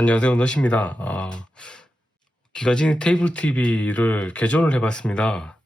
안녕하세요, 너십니다. 아, 기가진이 테이블 TV를 개조를 해봤습니다.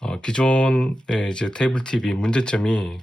어, 기존의 이제 테이블 TV 문제점이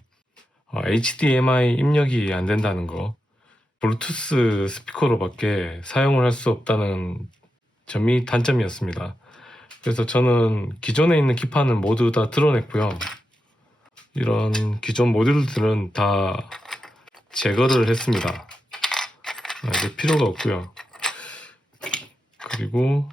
어, HDMI 입력이 안 된다는 거, 블루투스 스피커로밖에 사용을 할 수 없다는 점이 단점이었습니다. 그래서 저는 기존에 있는 기판은 모두 다 드러냈고요. 이런 기존 모듈들은 다 제거를 했습니다. 아, 이제 필요가 없고요. 그리고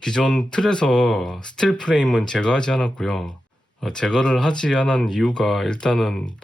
기존 틀에서 스틸 프레임은 제거하지 않았고요. 어, 제거를 하지 않은 이유가 일단은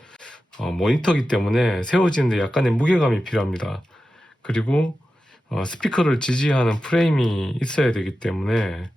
어, 모니터기 때문에 세워지는데 약간의 무게감이 필요합니다. 그리고 어, 스피커를 지지하는 프레임이 있어야 되기 때문에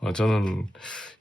어, 저는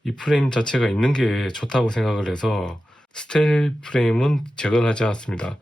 이 프레임 자체가 있는 게 좋다고 생각을 해서 스틸 프레임은 제거를 하지 않았습니다.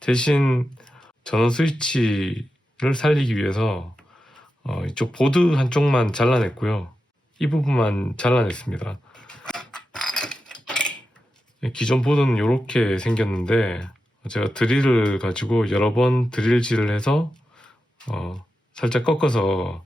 대신 전원 스위치를 살리기 위해서 어, 이쪽 보드 한쪽만 잘라냈고요. 이 부분만 잘라냈습니다. 기존 보드는 이렇게 생겼는데 제가 드릴을 가지고 여러 번 드릴질을 해서 어, 살짝 꺾어서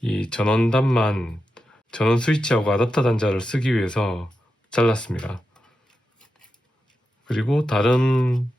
이 전원단만 전원 스위치하고 아답터 단자를 쓰기 위해서 잘랐습니다. 그리고 다른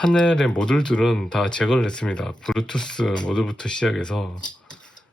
파넬의 모듈들은 다 제거를 했습니다. 블루투스 모듈부터 시작해서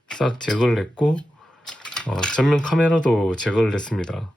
싹 제거를 했고 어, 전면 카메라도 제거를 했습니다.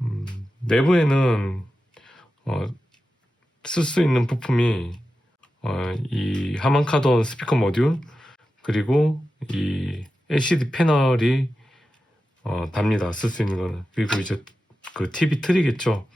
음, 내부에는 어, 쓸 수 있는 부품이 어, 이 하만카돈 스피커 모듈 그리고 이 LCD 패널이 어, 답니다. 쓸 수 있는 거는 그리고 이제 그 TV 틀이겠죠.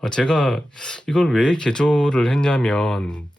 어, 제가 이걸 왜 개조를 했냐면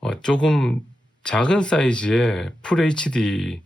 어, 조금 작은 사이즈의 풀 HD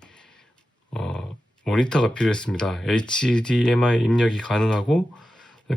어, 모니터가 필요했습니다. HDMI 입력이 가능하고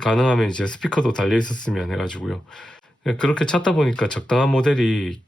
가능하면 이제 스피커도 달려 있었으면 해가지고요. 그렇게 찾다 보니까 적당한 모델이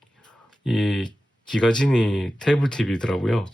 이 기가진이 테이블 TV더라고요.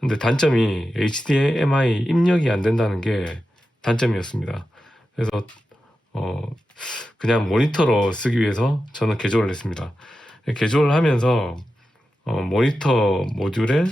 근데 단점이 HDMI 입력이 안 된다는 게 단점이었습니다. 그래서 어 그냥 모니터로 쓰기 위해서 저는 개조를 했습니다. 개조를 하면서 어, 모니터 모듈에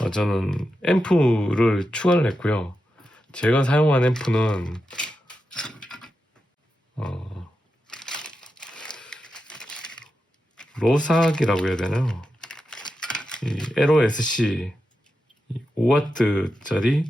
어, 저는 앰프를 추가를 했고요. 제가 사용한 앰프는 어, 로삭이라고 해야 되나요? 이 LOSC 5W짜리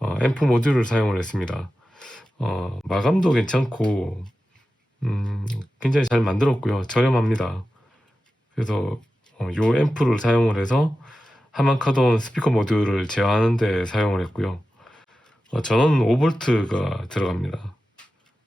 어, 앰프 모듈을 사용을 했습니다. 어, 마감도 괜찮고 음, 굉장히 잘 만들었고요. 저렴합니다. 그래서 어, 요 앰프를 사용을 해서 하만카돈 스피커 모듈을 제어하는 데 사용을 했고요. 어, 전원 5V가 들어갑니다.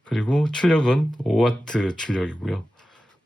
그리고 출력은 5W 출력이고요.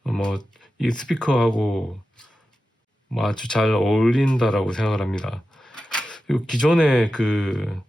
어, 뭐, 이 스피커하고 뭐 아주 잘 어울린다라고 생각을 합니다. 기존의 그,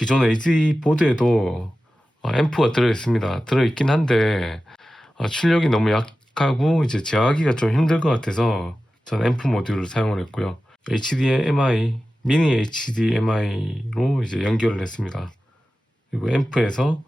기존 AD 보드에도 어, 앰프가 들어있습니다. 들어있긴 한데, 어, 출력이 너무 약하고, 이제 제어하기가 좀 힘들 것 같아서, 전 앰프 모듈을 사용을 했고요. HDMI, 미니 HDMI로 이제 연결을 했습니다. 그리고 앰프에서,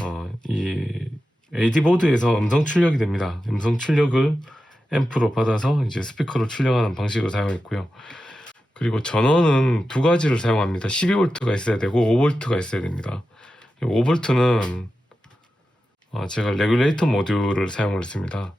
어, 이 AD 보드에서 음성 출력이 됩니다. 음성 출력을 앰프로 받아서 이제 스피커로 출력하는 방식을 사용했고요. 그리고 전원은 두 가지를 사용합니다. 12V가 있어야 되고 5V가 있어야 됩니다. 5V는 어, 제가 레귤레이터 모듈을 사용을 했습니다.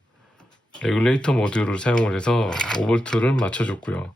레귤레이터 모듈을 사용을 해서 5V를 맞춰줬고요.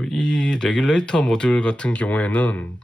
이 레귤레이터 모듈 같은 경우에는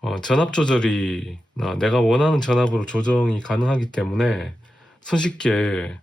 어, 전압 조절이 나- 내가 원하는 전압으로 조정이 가능하기 때문에 손쉽게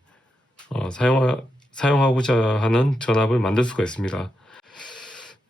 어, 사용 사용하고자 하는 전압을 만들 수가 있습니다.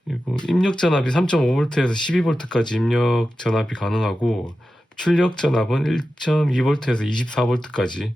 그리고 입력 전압이 3.5V에서 12V까지 입력 전압이 가능하고 출력 전압은 1.2V에서 24V까지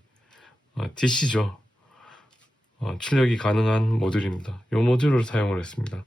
어, DC죠. 어, 출력이 가능한 모듈입니다. 이 모듈을 사용을 했습니다.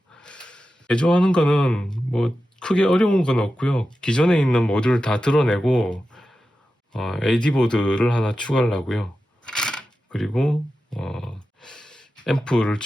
개조하는 거는 뭐 크게 어려운 건 없고요. 기존에 있는 모듈 다 드러내고 어, AD 보드를 하나 추가를 하고요. 그리고 어, 앰프를 어,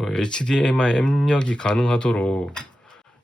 HDMI 입력이 가능하도록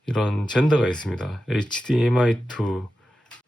이런 젠더가 있습니다. HDMI to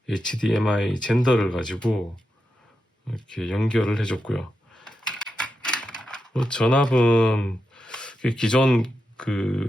HDMI 젠더를 가지고 이렇게 연결을 해줬고요. 또 전압은 그 기존 그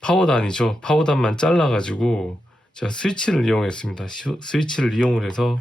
파워단이죠. 파워단만 잘라가지고 제가 스위치를 이용했습니다. 시- 스위치를 이용을 해서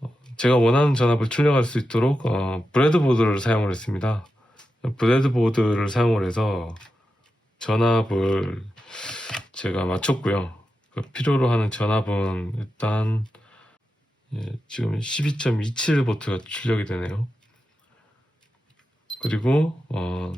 어, 제가 원하는 전압을 출력할 수 있도록 어, 브레드보드를 사용을 했습니다. 브레드보드를 사용을 해서 전압을 제가 맞췄고요. 그 필요로 하는 전압은 일단 예, 지금 12.27V가 출력이 되네요. 그리고 어,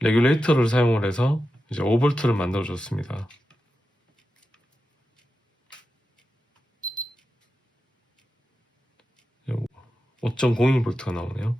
레귤레이터를 사용을 해서 이제 5V를 만들어 줬습니다. 5.02V가 나오네요.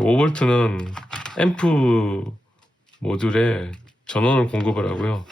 5V는 앰프 모듈에 전원을 공급을 하고요.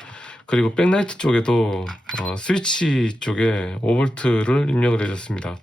그리고 백라이트 쪽에도 어, 스위치 쪽에 5V를 입력을 해줬습니다.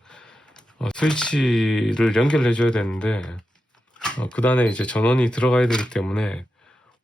어, 스위치를 연결해 줘야 되는데 어, 그 단에 이제 전원이 들어가야 되기 때문에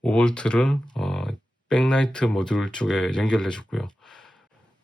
5V를 어, 백라이트 모듈 쪽에 연결해 줬고요.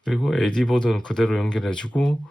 그리고 AD 보드는 그대로 연결해 주고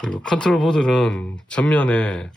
그리고 컨트롤 보드는 전면에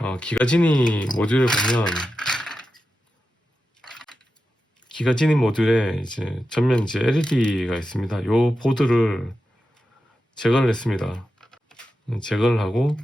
어, 기가지니 모듈에 보면 기가지니 모듈에 이제 전면 이제 LED가 있습니다. 요 보드를 제거를 했습니다. 제거를 하고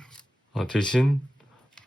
어, 대신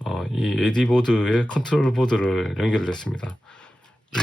어, 이 AD 보드에 컨트롤 보드를 연결을 했습니다.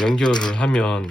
연결을 하면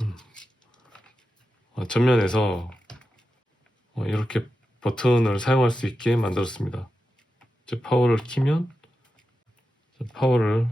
음, 어, 전면에서 어, 이렇게 버튼을 사용할 수 있게 만들었습니다. 이제 파워를 키면 파워를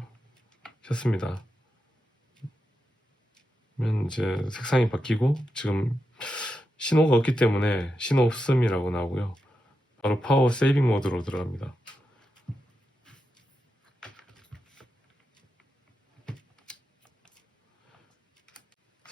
켰습니다. 그러면 이제 색상이 바뀌고 지금 신호가 없기 때문에 신호 없음이라고 나오고요. 바로 파워 세이빙 모드로 들어갑니다.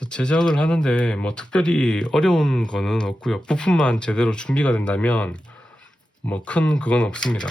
제작을 하는데 뭐 특별히 어려운 거는 없고요. 부품만 제대로 준비가 된다면 뭐 큰 그건 없습니다.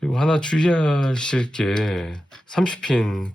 그리고 하나 주의하실 게 30핀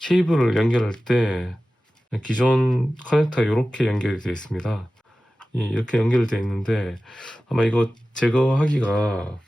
케이블을 연결할 때 기존 커넥터가 이렇게 연결이 되어 있습니다. 이- 이렇게 연결되어 있는데 아마 이거 제거하기가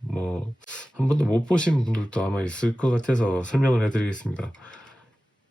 뭐 한 번도 못 보신 분들도 아마 있을 것 같아서 설명을 해드리겠습니다.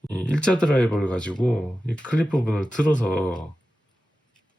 이 일자 드라이버를 가지고 이 클립 부분을 틀어서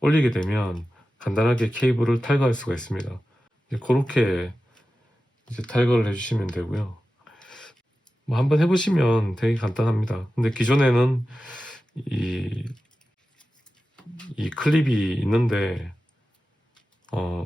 올리게 되면 간단하게 케이블을 탈거할 수가 있습니다. 이제 그렇게 이제 탈거를 해주시면 되고요. 뭐 한번 해보시면 되게 간단합니다. 근데 기존에는 이, 이 클립이 있는데, 어,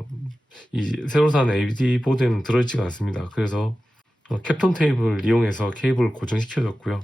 이 새로 산 AD 보드에는 들어있지가 않습니다. 그래서 어, 캡톤 테이블을 이용해서 케이블을 고정시켜줬고요.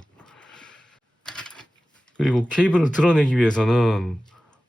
그리고 케이블을 드러내기 위해서는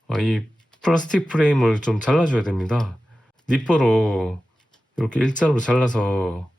어, 이 플라스틱 프레임을 좀 잘라줘야 됩니다. 니퍼로 이렇게 일자로 잘라서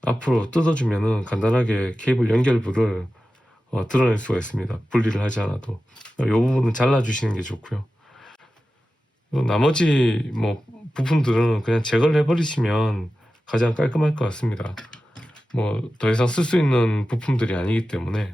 앞으로 뜯어주면은 간단하게 케이블 연결부를 어, 드러낼 수가 있습니다. 분리를 하지 않아도 이 부분은 잘라주시는 게 좋고요. 어, 나머지 뭐 부품들은 그냥 제거를 해버리시면 가장 깔끔할 것 같습니다. 뭐 더 이상 쓸 수 있는 부품들이 아니기 때문에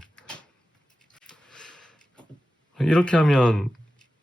이렇게 하면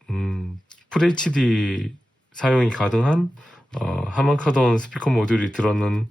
음, FHD 사용이 가능한 어, 하만카돈 스피커 모듈이 들어있는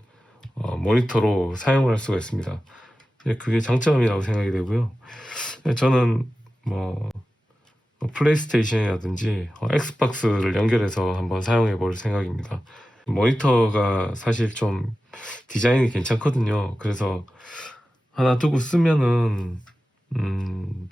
어, 모니터로 사용을 할 수가 있습니다. 예, 그게 장점이라고 생각이 되고요. 예, 저는 뭐 어, 플레이스테이션이라든지 어, 엑스박스를 연결해서 한번 사용해 볼 생각입니다. 모니터가 사실 좀 디자인이 괜찮거든요. 그래서 하나 두고 쓰면은 음,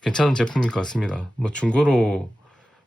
괜찮은 제품일 것 같습니다. 뭐 중고로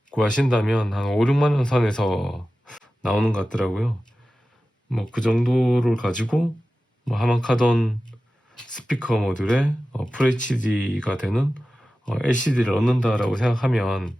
구하신다면 한 5, 6만 원 선에서 나오는 것 같더라고요. 뭐 그 정도를 가지고 뭐 하만카돈 스피커 모듈에 어, FHD가 되는 어, LCD를 얻는다라고 생각하면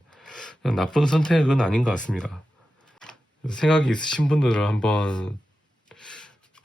나쁜 선택은 아닌 것 같습니다. 생각이 있으신 분들은 한번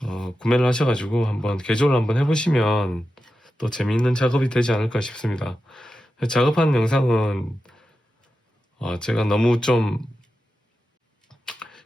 어, 구매를 하셔가지고 한번 개조를 한번 해보시면 또 재미있는 작업이 되지 않을까 싶습니다. 작업한 영상은 어, 제가 너무 좀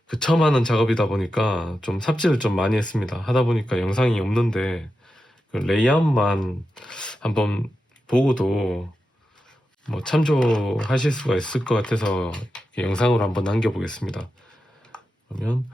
그 처음 하는 작업이다 보니까 좀 삽질을 좀 많이 했습니다. 하다 보니까 영상이 없는데 그 레이아웃만 한번 보고도 뭐 참조하실 수가 있을 것 같아서 영상으로 한번 남겨보겠습니다. 그러면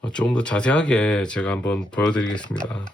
어, 조금 더 자세하게 제가 한번 보여드리겠습니다.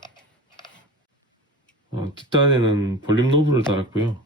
어, 뒷단에는 볼륨 노브를 달았고요.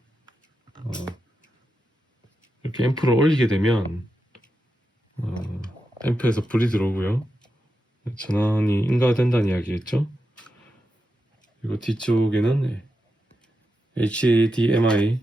어, 이렇게 앰프를 올리게 되면 어, 앰프에서 불이 들어오고요. 전원이 인가된다는 이야기겠죠. 그리고 뒤쪽에는 HDMI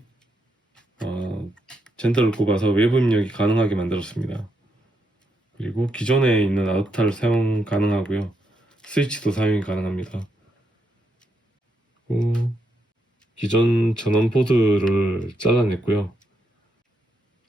어, 젠더를 꼽아서 외부 입력이 가능하게 만들었습니다. 그리고 기존에 있는 아답터를 사용 가능하고요. 스위치도 사용이 가능합니다. 기존 전원 보드를 잘라냈고요.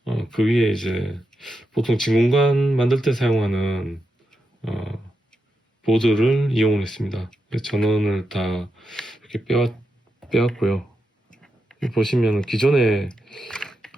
어, 그 위에 이제 보통 진공관 만들 때 사용하는 어, 보드를 이용했습니다. 그래서 전원을 다 이렇게 빼왔, 빼왔고요. 보시면 기존에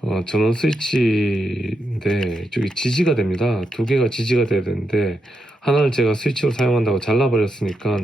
어, 전원 스위치인데 저기 지지가 됩니다. 두 개가 지지가 돼야 되는데 하나를 제가 스위치로 사용한다고 잘라버렸으니까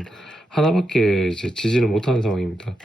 하나밖에 이제 지지를 못하는 상황입니다.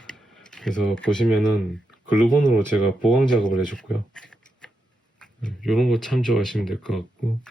그래서 보시면은 글루건으로 제가 보강 작업을 해줬고요. 이런 거 참조하시면 될 것 같고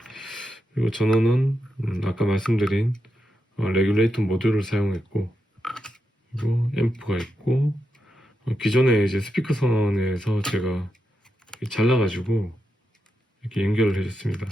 그리고 전원은 음, 아까 말씀드린 어, 레귤레이터 모듈을 사용했고 그리고 앰프가 있고 어, 기존에 이제 스피커 선원에서 제가 잘라가지고 이렇게 연결을 해줬습니다.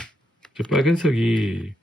빨간색이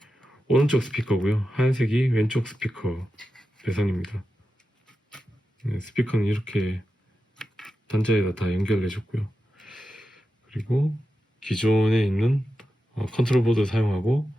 오른쪽 스피커고요. 하얀색이 왼쪽 스피커 배선입니다. 네, 스피커는 이렇게 단자에다 다 연결해줬고요. 그리고 기존에 있는 어, 컨트롤 보드 사용하고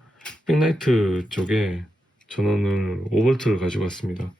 백라이트 쪽에 전원을 5V를 가지고 왔습니다.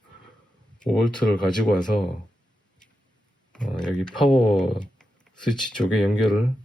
5V를 가지고 와서 어, 여기 파워 스위치 쪽에 연결을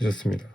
해줬습니다.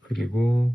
그리고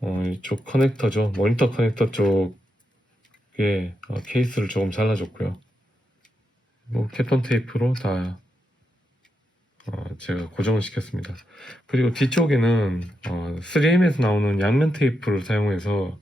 어, 이쪽 커넥터죠. 모니터 커넥터 쪽에 어, 케이스를 조금 잘라줬고요. 그리고 캡톤 테이프로 다 어, 제가 고정을 시켰습니다. 그리고 뒤쪽에는 어, 3M에서 나오는 양면 테이프를 사용해서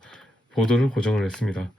보드를 고정을 했습니다.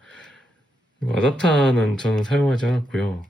아답터는 저는 사용하지 않았고요.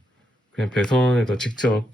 그냥 배선에다 직접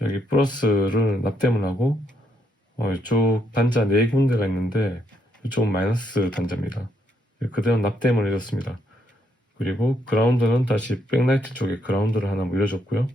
여기 플러스를 납땜을 하고 어, 이쪽 단자 네 군데가 있는데 이쪽은 마이너스 단자입니다. 그대로 납땜을 해줬습니다. 그리고 그라운드는 다시 백라이트 쪽에 그라운드를 하나 물려줬고요.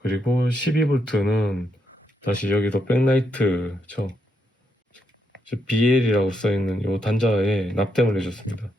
그리고 12V는 다시 여기도 백라이트 저, 저 BL이라고 써있는 이 단자에 납땜을 해줬습니다.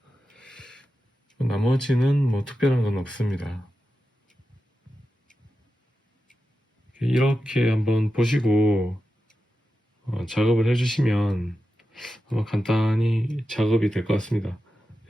나머지는 뭐 특별한 건 없습니다. 이렇게 한번 보시고 어, 작업을 해주시면 아마 간단히 작업이 될 것 같습니다.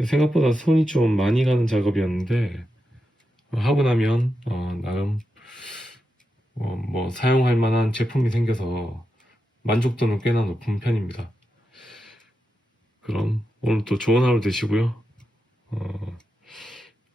생각보다 손이 좀 많이 가는 작업이었는데 어, 하고 나면 어, 나름 어, 뭐 사용할 만한 제품이 생겨서 만족도는 꽤나 높은 편입니다. 그럼 오늘 또 좋은 하루 되시고요. 어,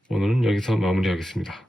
오늘은 여기서 마무리하겠습니다.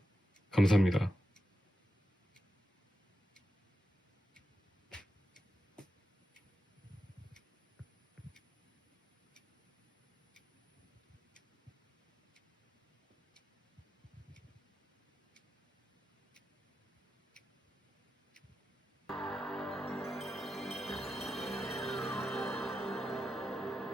감사합니다.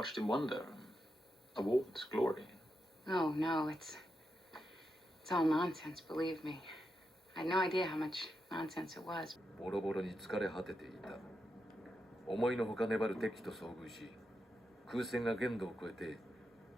Watched him wonder. Awards, glory. Oh, no, it's. It's all nonsense, believe me. I had no idea how much nonsense it was. ボロボロに疲れ果てていた思いのほか粘る敵と遭遇し空戦が限度を超えて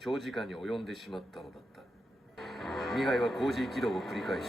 長時間に及んでしまったのだったミハイは工事起動を繰り返し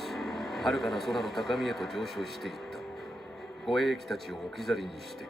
遥かな空の高みへと上昇していった護衛機たちを置き去りにして